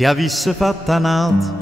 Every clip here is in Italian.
si avesse fatta nata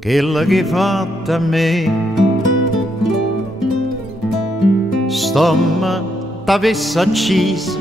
quella che hai fatto a me? Stomma t'avesse acciso.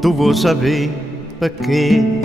Tu vuoi sapere perché?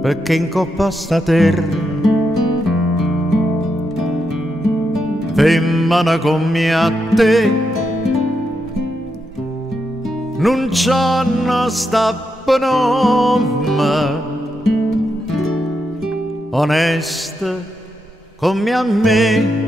Perché in coppa sta terra? Femmina come a te non c'hanno sta nome onesta come a me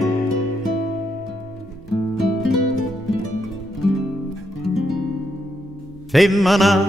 femmina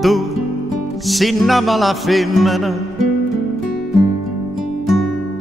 tu si innama la femmina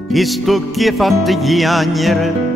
che stocchi fatti chiagnere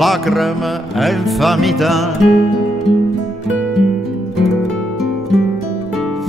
lacrime e infamità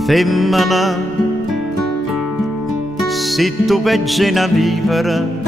femmina se tu peggina vivere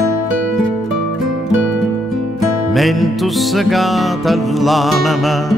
mentre segata l'anima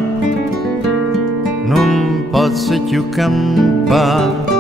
non posso più campare.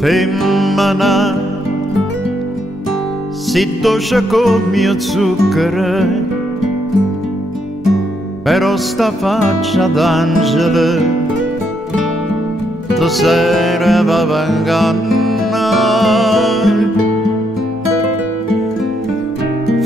Femmina si dolce come il zucchero però sta faccia d'angelo tu sera va vanganna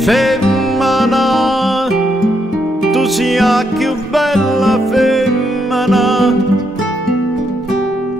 femmina tu sia più bella femmina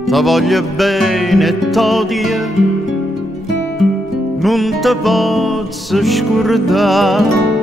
ti voglio bene t'odio non ti posso scordare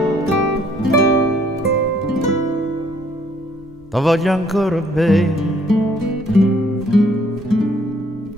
ti voglio ancora bene.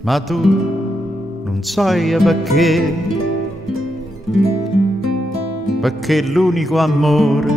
Ma tu non sai perché. Perché l'unico amore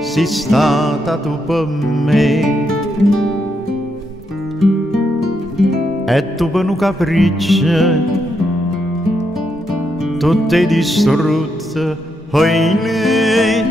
sei stata tu per me. E tu per un capriccio tutte distrutte oine.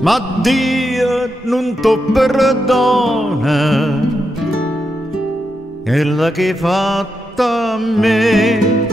Ma Dio non ti perdona quella che hai fatto a me.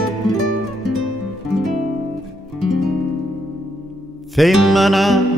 Femmina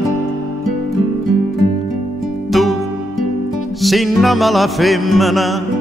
si innama la femmina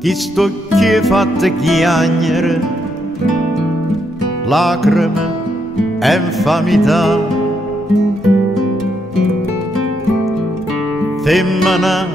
chi stocchi fatte chiagnere lacrime e infamità femmina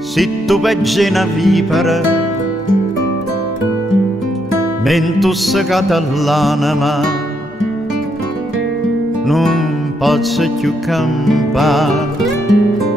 se tu veggi una vipera mentre segata l'anima non posso più campare.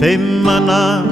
Femmina,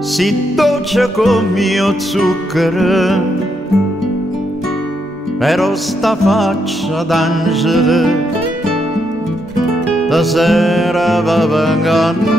si dolce come mio zucchero, però sta faccia d'angelo, da sera va vengando.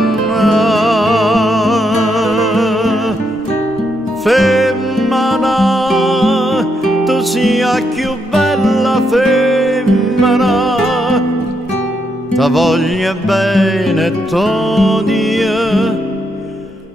sia più bella femmina ta voglia bene tonia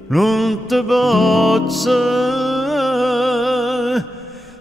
non ti posso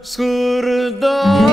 scordare